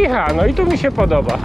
kicha, no i tu mi się podoba.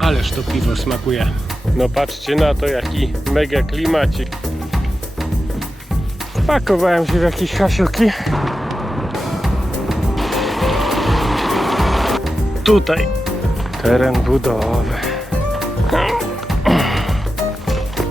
Ależ to piwo smakuje. No patrzcie na to, jaki mega klimacik. Pakowałem się w jakieś hasiuki. Tutaj teren budowy.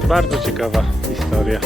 Bardzo ciekawa historia.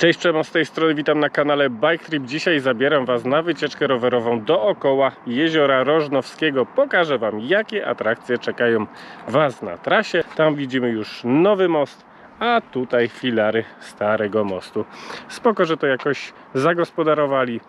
Cześć, Przemon z tej strony, witam na kanale Bike Trip. Dzisiaj zabieram Was na wycieczkę rowerową dookoła Jeziora Rożnowskiego. Pokażę Wam, jakie atrakcje czekają Was na trasie. Tam widzimy już nowy most, a tutaj filary starego mostu. Spoko, że to jakoś zagospodarowali.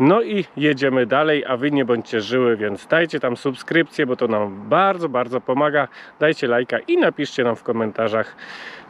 No i jedziemy dalej, a Wy nie bądźcie żyły, więc dajcie tam subskrypcję, bo to nam bardzo, bardzo pomaga. Dajcie lajka i napiszcie nam w komentarzach,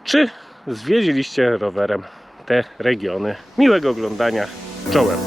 czy zwiedziliście rowerem te regiony. Miłego oglądania. Czołem.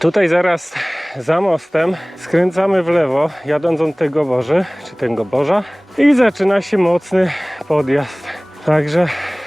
Tutaj zaraz za mostem skręcamy w lewo, jadąc od tego Boży, czy tego Boża i zaczyna się mocny podjazd. Także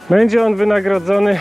będzie on wynagrodzony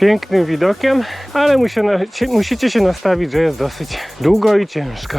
pięknym widokiem, ale musi- musicie się nastawić, że jest dosyć długo i ciężko.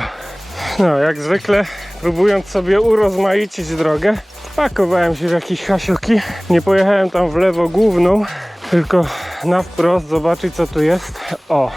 No, jak zwykle, próbując sobie urozmaicić drogę, pakowałem się w jakieś hasiuki. Nie pojechałem tam w lewo główną, tylko na wprost zobaczyć co tu jest. O!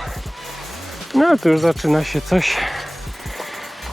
No, tu już zaczyna się coś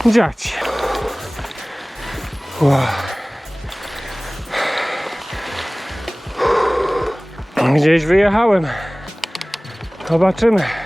dziać. Wow. Gdzieś wyjechałem. Zobaczymy.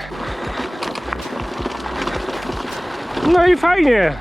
No i fajnie.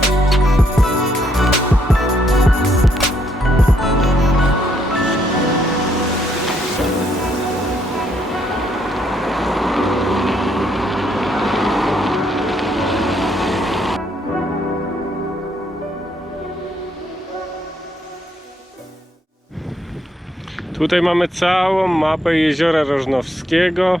Tutaj mamy całą mapę jeziora Rożnowskiego.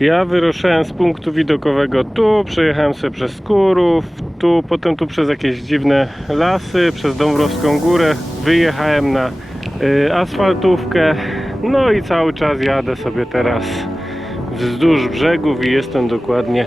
Ja wyruszałem z punktu widokowego tu, przejechałem sobie przez Kurów, tu, potem tu przez jakieś dziwne lasy, przez Dąbrowską Górę, wyjechałem na y, asfaltówkę, no i cały czas jadę sobie teraz wzdłuż brzegów i jestem dokładnie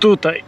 tutaj.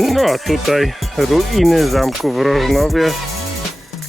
No a tutaj ruiny zamku w Rożnowie.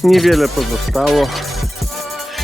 Niewiele pozostało.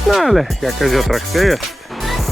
No ale jakaś atrakcja jest.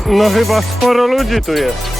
No chyba sporo ludzi tu jest.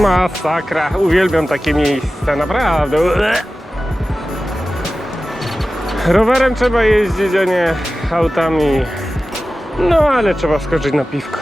Masakra, uwielbiam takie miejsca, naprawdę. Rowerem trzeba jeździć, a nie autami. No ale trzeba skoczyć na piwko.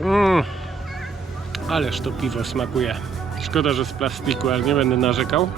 Mm. Ależ to piwo smakuje. Szkoda, że z plastiku, ale nie będę narzekał.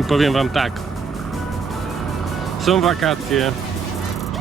I powiem wam tak. Są wakacje,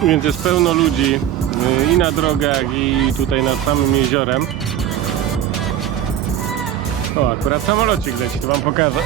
więc jest pełno ludzi y, i na drogach, i tutaj nad samym jeziorem. O, akurat samolocik leci, to wam pokażę.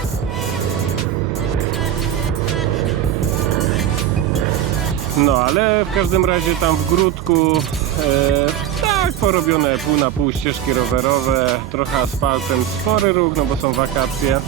No, ale w każdym razie tam w Grudku e, porobione pół na pół ścieżki rowerowe, trochę asfaltem, spory ruch, no bo są wakacje. E,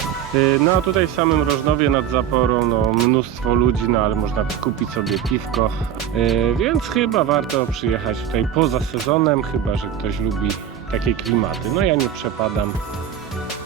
no a tutaj w samym Rożnowie nad Zaporą, no mnóstwo ludzi, no ale można kupić sobie piwko, e, więc chyba warto przyjechać tutaj poza sezonem, chyba że ktoś lubi takie klimaty. No ja nie przepadam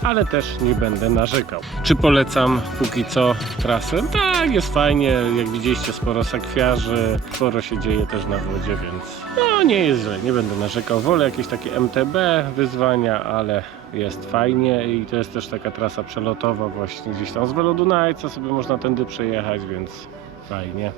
ale też nie będę narzekał. Czy polecam póki co trasę? Tak, jest fajnie, jak widzieliście sporo sakwiarzy, sporo się dzieje też na wodzie, więc no nie jest źle, nie będę narzekał. Wolę jakieś takie MTB wyzwania, ale jest fajnie i to jest też taka trasa przelotowa właśnie gdzieś tam z Belodunajca sobie można tędy przejechać, więc fajnie.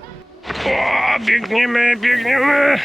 O, biegniemy, biegniemy!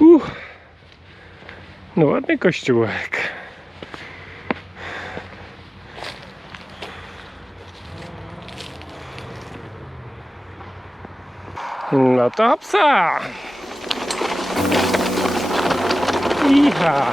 Uff. No ładny kościółek. No to psa! Iha!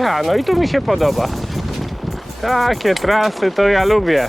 Iha! No i tu mi się podoba. Takie trasy to ja lubię.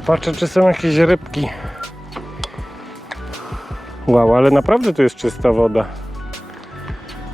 Popatrzę, czy są jakieś rybki. Wow, ale naprawdę tu jest czysta woda.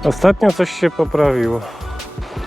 Ostatnio coś się poprawiło.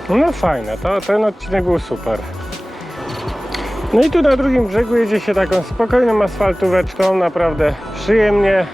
No fajne, to, ten odcinek był super. No i tu na drugim brzegu jedzie się taką spokojną asfaltóweczką, naprawdę przyjemnie.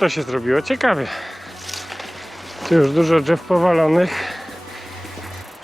To się zrobiło ciekawie. Tu już dużo drzew powalonych.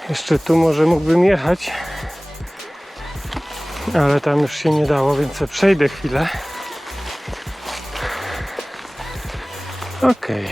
Jeszcze tu może mógłbym jechać. Ale tam już się nie dało, więc przejdę chwilę. Okej.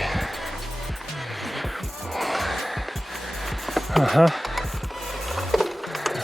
Aha.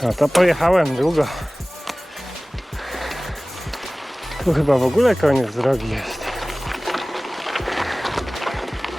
No to pojechałem długo. Tu chyba w ogóle koniec drogi jest.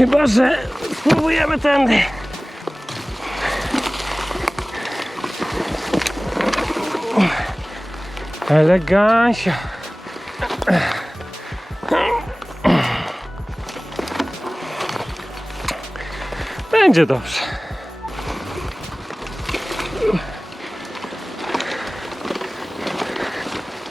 Chyba, że spróbujemy tędy. Elegancja. Będzie dobrze.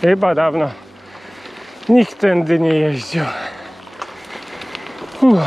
Chyba dawno nikt tędy nie jeździł. Uff.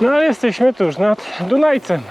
No ale jesteśmy tuż nad Dunajcem.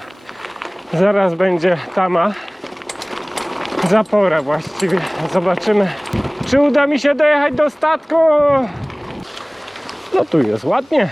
Zaraz będzie tama. Zapora właściwie. Zobaczymy, czy uda mi się dojechać do statku. No tu jest ładnie.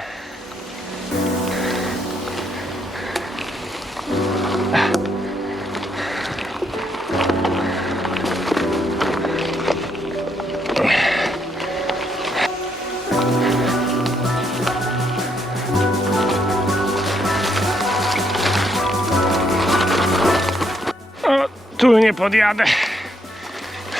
Nie podjadę.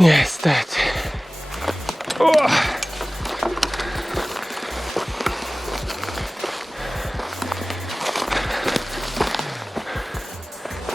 Niestety. O!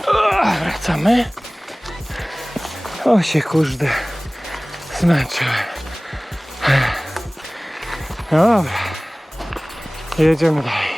O, Wracamy. O się kurde zmęczyłem. Dobra. Jedziemy dalej.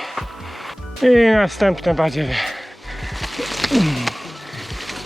I następne badziewie.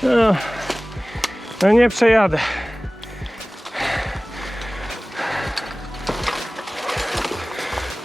No, no nie przejadę.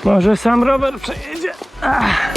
Może sam rower przejedzie. Ach.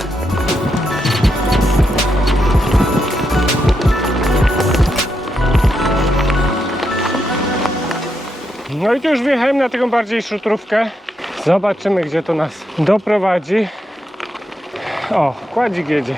No i tu już wjechałem na taką bardziej szutrówkę. Zobaczymy, gdzie to nas doprowadzi. O, kładzik jedzie.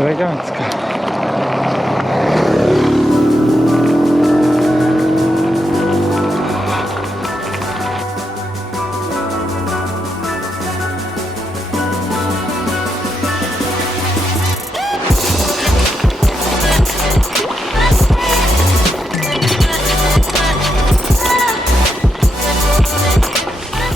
Elegancka.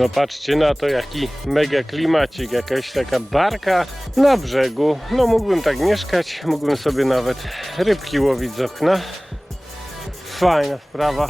No patrzcie na to, jaki mega klimacik, jakaś taka barka na brzegu. No mógłbym tak mieszkać, mógłbym sobie nawet rybki łowić z okna. Fajna sprawa.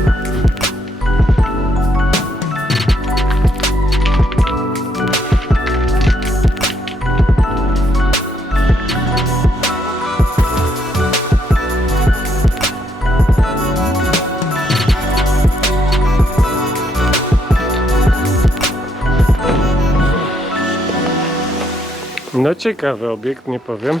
No ciekawy obiekt, nie powiem.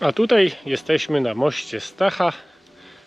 A tutaj jesteśmy na moście Stacha.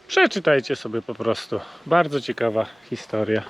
Przeczytajcie sobie po prostu. Bardzo ciekawa historia.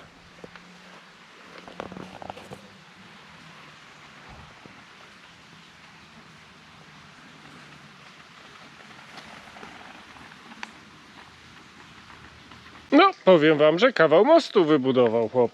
No, powiem wam, że kawał mostu wybudował chłop.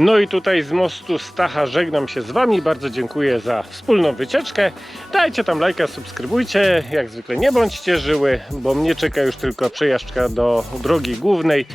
No i tutaj z mostu Stacha żegnam się z Wami. Bardzo dziękuję za wspólną wycieczkę. Dajcie tam lajka, subskrybujcie. Jak zwykle nie bądźcie żyły, bo mnie czeka już tylko przejażdżka do drogi głównej.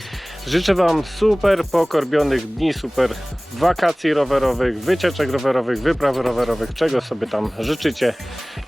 Życzę Wam super pokorbionych dni, super wakacji rowerowych, wycieczek rowerowych, wypraw rowerowych, czego sobie tam życzycie.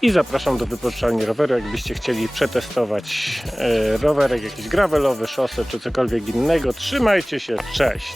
I zapraszam do wypożyczalni roweru, jakbyście chcieli przetestować e, rowerek jakiś gravelowy, szosę czy cokolwiek innego. Trzymajcie się, cześć!